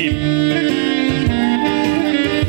Руси.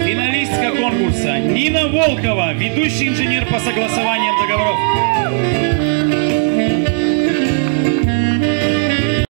Финалистка конкурса Нина Волкова, ведущий инженер по согласованиям договора.